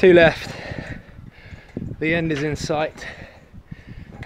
Two left. The end is in sight.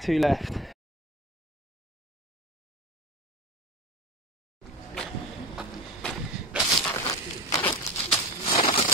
Two left.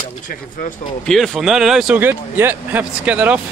Double checking first or Beautiful. No, no, no, it's all good. Yep, happy to get that off.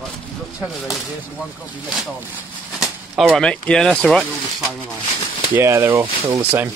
right, you've got ten of these here, so one can't be left on. All right, mate. Yeah, that's all right. They're all the same, aren't Yeah, they're all they're all the same.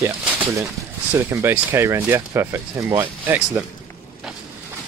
Yeah, brilliant. Silicone-based K-Rend. Yeah, perfect. In white. Excellent.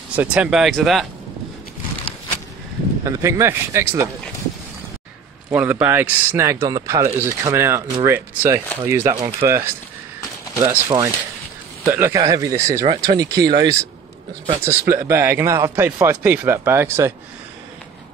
So ten bags of that, and the pink mesh. Excellent. One of the bags snagged on the pallet as it's coming out and ripped, so I'll use that one first. But that's fine. But look how heavy this is, right? 20 kilos. It's about to split a bag, and I've paid 5p for that bag, so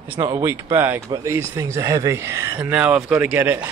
it's not a weak bag, but these things are heavy. And now I've got to get it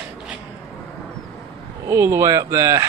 all the way up there.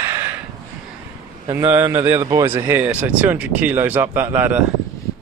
And none of the other boys are here, so 200 kilos up that ladder.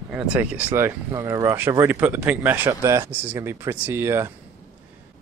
I'm to take it slow, not going to rush. I've already put the pink mesh up there. This is to be pretty, uh,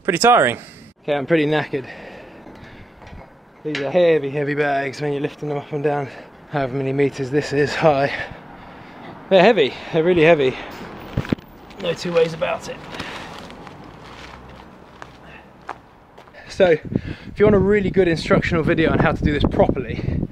pretty tiring. Okay, I'm pretty knackered. These are heavy, heavy bags when you're lifting them up and down. However many meters this is high. They're heavy, they're really heavy. No two ways about it. So, if you want a really good instructional video on how to do this properly,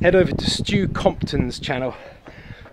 head over to Stu Compton's channel.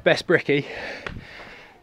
Best Bricky,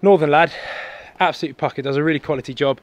Northern lad, absolute pucker, does a really quality job.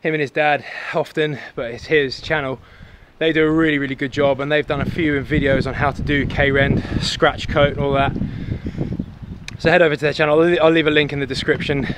Him and his dad often, but it's his channel. They do a really, really good job and they've done a few videos on how to do K-Rend, scratch coat and all that. So head over to their channel, I'll leave a link in the description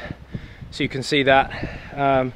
so you can see that. Um,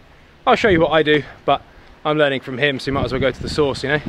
I'll show you what I do, but I'm learning from him, so you might as well go to the source, you know.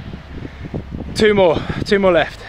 Two more, two more left.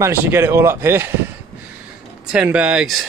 Managed to get it all up here. 10 bags.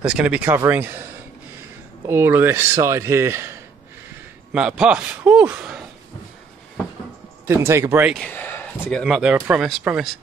That's gonna be covering all of this side here. Amount of puff. Didn't take a break to get them up there, I promise, promise.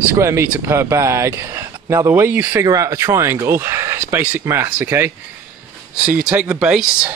Square meter per bag. Now the way you figure out a triangle is basic maths, okay? So you take the base,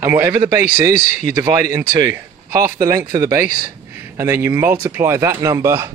and whatever the base is, you divide it in two. Half the length of the base, and then you multiply that number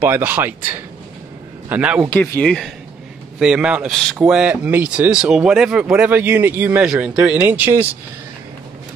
by the height. And that will give you the amount of square meters, or whatever, whatever unit you measure in. Do it in inches.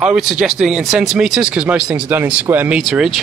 I would suggest doing it in centimeters, because most things are done in square meterage.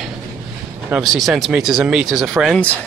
And obviously centimeters and meters are friends.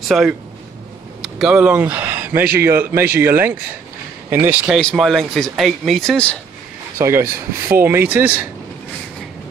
So go along, measure your, measure your length. In this case, my length is eight meters. So I go four meters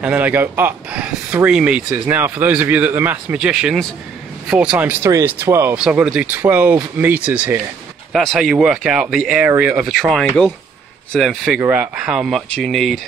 and then I go up three meters. Now, for those of you that are the maths magicians, four times three is 12. So I've got to do 12 meters here. That's how you work out the area of a triangle to then figure out how much you need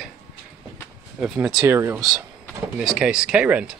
of materials. In this case, K-Rend.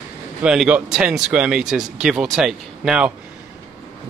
I've only got 10 square meters, give or take. Now,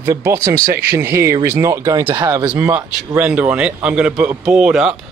the bottom section here is not going to have as much render on it. I'm going to put a board up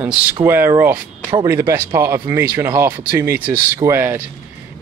and square off probably the best part of a meter and a half or two meters squared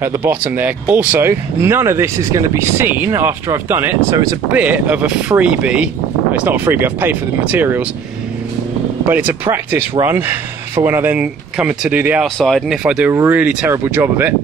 at the bottom there. Also, none of this is going to be seen after I've done it, so it's a bit of a freebie. It's not a freebie, I've paid for the materials, but it's a practice run for when I then come to do the outside, and if I do a really terrible job of it,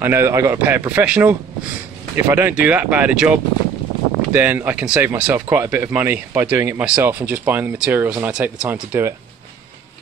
I know that I got to pay a professional. If I don't do that bad a job, then I can save myself quite a bit of money by doing it myself and just buying the materials and I take the time to do it.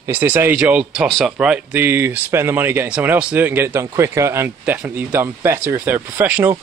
It's this age-old toss-up, right? Do you spend the money getting someone else to do it and get it done quicker and definitely done better if they're a professional?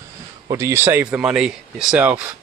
Or do you save the money yourself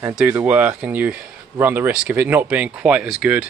and do the work and you run the risk of it not being quite as good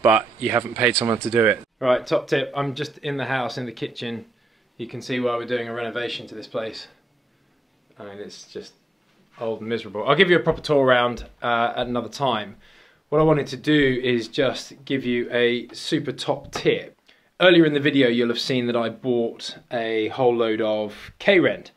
but you haven't paid someone to do it? Right, top tip, I'm just in the house, in the kitchen. You can see why we're doing a renovation to this place. I mean, it's just old and miserable. I'll give you a proper tour around uh, at another time. What I wanted to do is just give you a super top tip. Earlier in the video, you'll have seen that I bought a whole load of K-Rend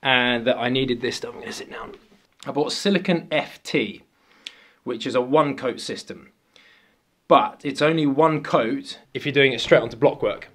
and that I needed this stuff. I'm gonna sit down. I bought Silicone FT, which is a one coat system, but it's only one coat if you're doing it straight onto block work.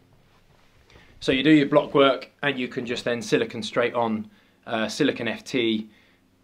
So you do your block work and you can just then silicon straight on uh, Silicone FT,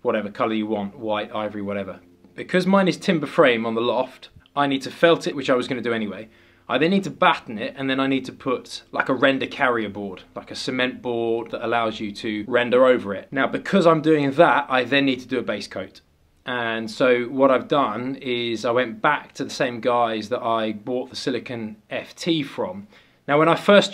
whatever color you want, white, ivory, whatever. Because mine is timber frame on the loft, I need to felt it, which I was going to do anyway. I then need to batten it, and then I need to put like a render carrier board, like a cement board that allows you to render over it. Now, because I'm doing that, I then need to do a base coat. And so what I've done is I went back to the same guys that I bought the Silicone FT from. Now, when I first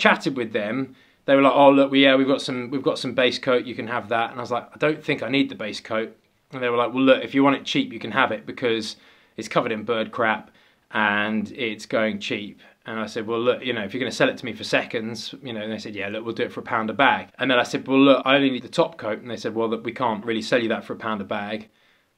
chatted with them, they were like, "Oh, look, we, yeah, we've got some, we've got some base coat. You can have that." And I was like, "I don't think I need the base coat." And they were like, "Well, look, if you want it cheap, you can have it because it's covered in bird crap and it's going cheap." And I said, well, look, you know, if you're going to sell it to me for seconds, you know, and they said, yeah, look, we'll do it for a pound a bag. And then I said, well, look, I only need the top coat. And they said, well, look, we can't really sell you that for a pound a bag.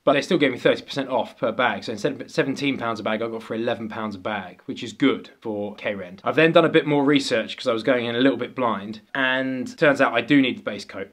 But they still gave me 30% off per bag. So instead of £17 a bag, I got for £11 a bag, which is good for K-Rend. I've then done a bit more research because I was going in a little bit blind. And turns out I do need the base coat.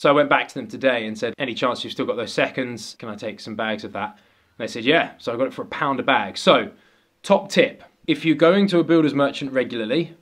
So I went back to them today and said, any chance you've still got those seconds? Can I take some bags of that? And they said, yeah. So I got it for a pound a bag. So, top tip if you're going to a builder's merchant regularly,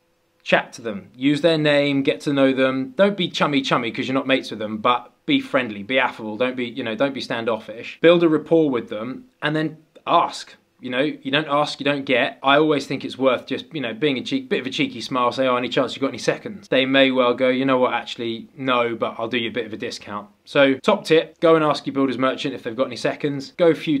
chat to them, use their name, get to know them. Don't be chummy chummy because you're not mates with them, but be friendly, be affable. Don't be, you know, don't be standoffish. Build a rapport with them and then ask. You know, you don't ask, you don't get. I always think it's worth just, you know, being a cheek, bit of a cheeky smile, say, oh, any chance you got any seconds? They may well go, you know what, actually, no, but I'll do you a bit of a discount. So, top tip, go and ask your builder's merchant if they've got any seconds. Go a few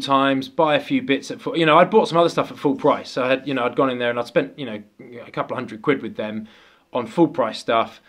times, buy a few bits at full, you know, I'd bought some other stuff at full price. So I had, you know, I'd gone in there and I'd spent, you know, a couple of hundred quid with them on full price stuff,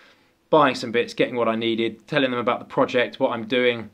buying some bits, getting what I needed, telling them about the project, what I'm doing,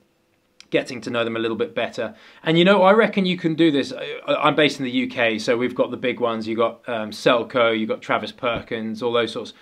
getting to know them a little bit better. And you know, I reckon you can do this. I'm based in the UK, so we've got the big ones. You've got um, Selco, you've got Travis Perkins, all those sorts.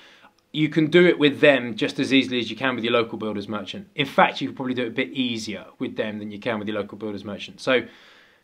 You can do it with them just as easily as you can with your local builder's merchant. In fact, you could probably do it a bit easier with them than you can with your local builder's merchant. So,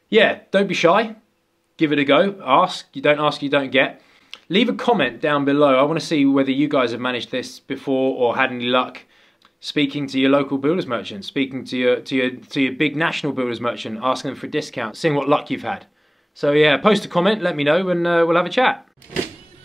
yeah, don't be shy. Give it a go. Ask. You don't ask, you don't get. Leave a comment down below. I want to see whether you guys have managed this before or had any luck speaking to your local builders merchant, speaking to your to your to your big national builders merchant, asking them for a discount, seeing what luck you've had. So yeah, post a comment, let me know, and uh, we'll have a chat.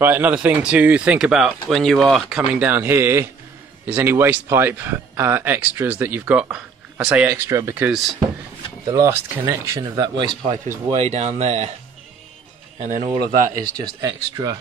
Right, another thing to think about when you are coming down here is any waste pipe uh, extras that you've got. I say extra because the last connection of that waste pipe is way down there, and then all of that is just extra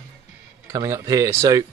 coming up here. So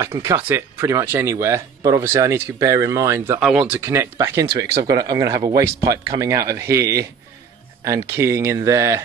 I can cut it pretty much anywhere, but obviously I need to bear in mind that I want to connect back into it because I've got I'm going to have a waste pipe coming out of here and keying in there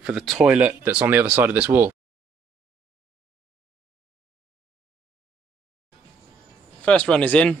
for the toilet that's on the other side of this wall. First run is in.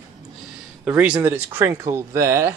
The reason that it's crinkled there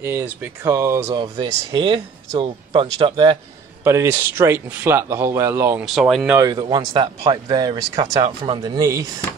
is because of this here. It's all bunched up there but it is straight and flat the whole way along so I know that once that pipe there is cut out from underneath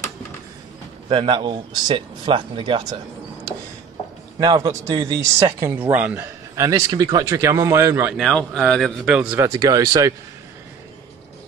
then that will sit flat in the gutter. Now I've got to do the second run and this can be quite tricky. I'm on my own right now, uh, the, the builders have had to go so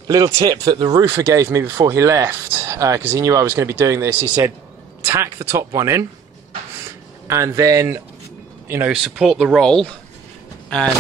little tip that the roofer gave me before he left because uh, he knew I was going to be doing this he said tack the top one in and then you know support the roll and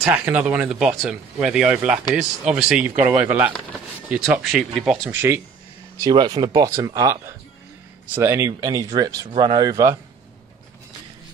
tack another one in the bottom where the overlap is. Obviously you've got to overlap your top sheet with your bottom sheet. So you work from the bottom up so that any, any drips run over.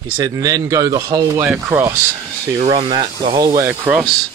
He said, and then go the whole way across. So you run that the whole way across,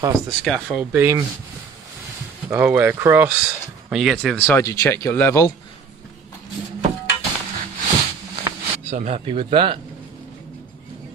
past the scaffold beam, the whole way across. When you get to the other side, you check your level. So I'm happy with that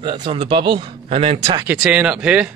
that's on the bubble. And then tack it in up here.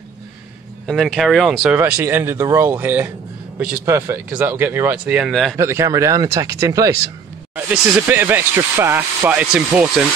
And then carry on. So we've actually ended the roll here which is perfect because that will get me right to the end there. Put the camera down and tack it in place. Right, this is a bit of extra faff but it's important.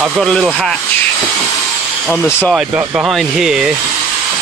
I've got a little hatch on the side but behind here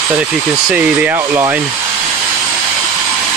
that if you can see the outline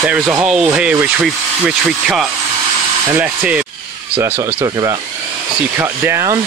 there is a hole here which we which we cut and left here. So that's what I was talking about. So you cut down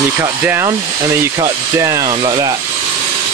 and you cut down and then you cut down like that.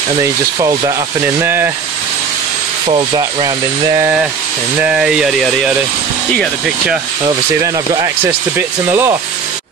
And then you just fold that up and in there. Fold that round in there in there yada yada yada. You get the picture. Obviously then I've got access to bits in the loft.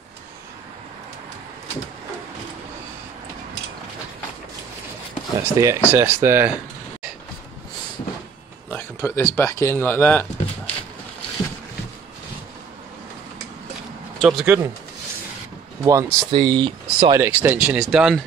That's the excess there. I can put this back in like that. Job's a good one once the side extension is done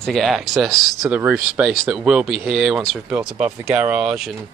to get access to the roof space that will be here once we've built above the garage and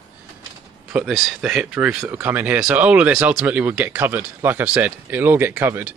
put this the hipped roof that will come in here. So all of this ultimately will get covered. Like I've said, it'll all get covered.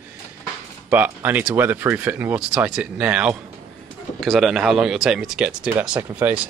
But I need to weatherproof it and watertight it now because I don't know how long it'll take me to get to do that second phase.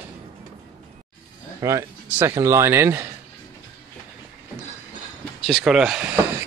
Right, second line in. Just got to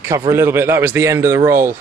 cover a little bit. That was the end of the roll.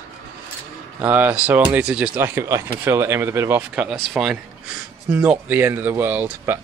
Uh, so I'll need to just, I can, I can fill it in with a bit of offcut, that's fine. It's not the end of the world, but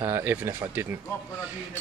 uh, even if I didn't.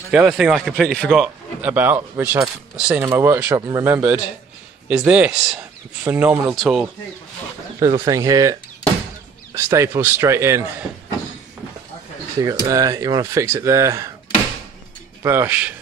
The other thing I completely forgot about, which I've seen in my workshop and remembered, is this phenomenal tool. Little thing here, staples straight in. So you got there, you want to fix it there. Bosh.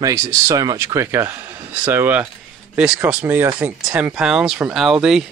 Makes it so much quicker. So uh, this cost me, I think, £10 from Aldi.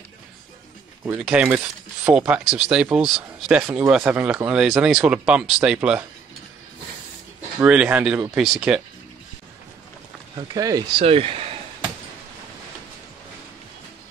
It came with four packs of staples. It's definitely worth having a look at one of these. I think it's called a bump stapler. Really handy little piece of kit. Okay, so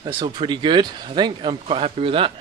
that's all pretty good. I think I'm quite happy with that.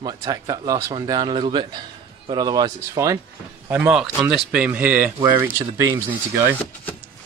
Might tack that last one down a little bit, but otherwise it's fine. I marked on this beam here where each of the beams need to go,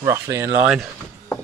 roughly in line.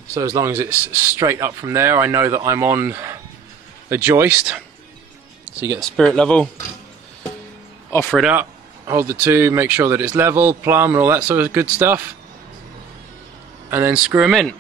So as long as it's straight up from there, I know that I'm on a joist. So you get the spirit level, offer it up, hold the two, make sure that it's level, plumb and all that sort of good stuff. And then screw them in.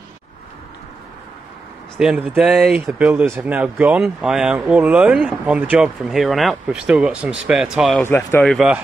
It's the end of the day, the builders have now gone. I am all alone on the job from here on out. We've still got some spare tiles left over,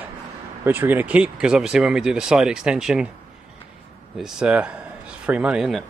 which we're going to keep because obviously when we do the side extension, it's, uh, it's free money, isn't it?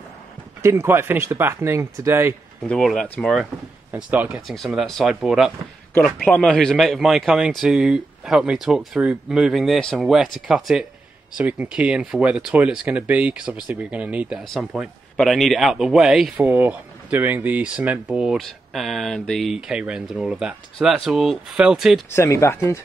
Didn't quite finish the battening today. We'll do all of that tomorrow and start getting some of that sideboard up. Got a plumber who's a mate of mine coming to help me talk through moving this and where to cut it so we can key in for where the toilet's going to be because obviously we're going to need that at some point. But I need it out the way for doing the cement board and the K-rend and all of that. So that's all felted, semi-battened.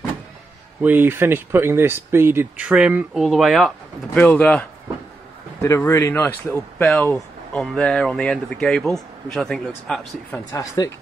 We finished putting this beaded trim all the way up. The builder did a really nice little bell on there on the end of the gable, which I think looks absolutely fantastic.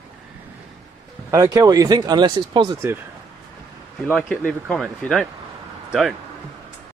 I don't care what you think unless it's positive. If you like it, leave a comment. If you don't, don't.